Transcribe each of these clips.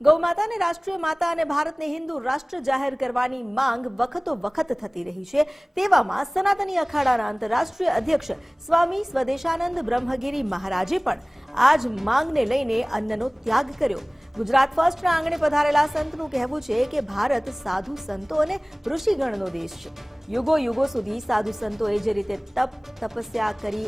ગૌમાતાને રાષ્ટ્રીય માતા અને ભારતને હિન્દુ રાષ્ટ્ર જાહેર કરવાની માંગ વખતો વખત થતી રહી છે. તેવામાં સનાતની અખાડાના આંતરરાષ્ટ્રીય અધ્યક્ષ સ્વામી સ્વદેશાનંદ બ્રહ્મગીરી મહારાજે પણ આ જ માંગને લઈને અન્નનો ત્યાગ કર્યો. ગુજરાત ફર્સ્ટના આંગણે પધારેલા સંતનું કહેવું છે કે ભારત સાધુ સંતો અને ઋષિગણનો દેશ છે. યુગો યુગો સુધી સાધુ સંતોએ જે રીતે તપ, તપસ્યા કરી,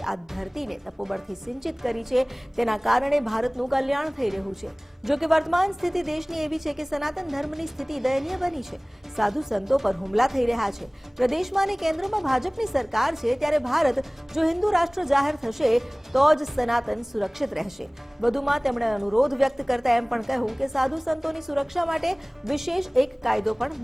આ ધરતીને તપોબળથી સિંચિત કરી છે, તેના કારણે ભારતનું કલ્યાણ થઈ રહ્યું છે. જો કે વર્તમાન સ્થિતિ દેશની એવી છે કે સનાતન ધર્મની સ્થિતિ દયનીય બની છે સાધુ સંતો પર હુમલા થઈ રહ્યા છે પ્રદેશમાં અને કેન્દ્રમાં ભાજપની સરકાર છે ત્યારે ભારત જો હિન્દુ રાષ્ટ્ર જાહેર થશે તો જ સનાતન સુરક્ષિત રહેશે વધુમાં તેમણે અનુરોધ વ્યક્ત કરતા એમ પણ કહ્યું કે સાધુ સંતોની સુરક્ષા માટે વિશેષ એક કાયદો પણ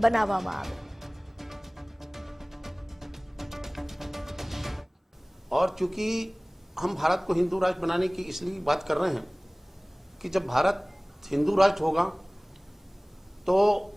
બનાવવામાં આવે और चूंकि हम भारत को हिंदू राष्ट्र बनाने की इसलिए बात कर रहे हैं कि जब भारत हिंदू राष्ट्र होगा तो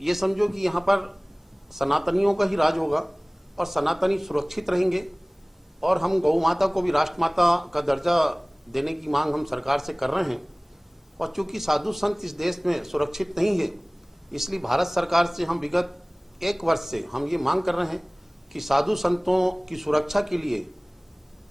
ये समझो कि यहाँ पर सनातनियों का ही राज होगा और सनातनी सुरक्षित रहेंगे और हम गौ माता को भी राष्ट्रमाता का दर्जा देने की मांग हम सरकार से कर रहे हैं। और चूँकि साधु संत इस देश में सुरक्षित नहीं है, इसलिए भारत सरकार से हम विगत एक वर्ष से हम ये मांग कर रहे हैं कि साधु संतों की सुरक्षा के लिए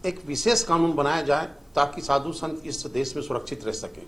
एक विशेष कानून बनाया जाए ताकि साधु संत इस देश में सुरक्षित रह सकें।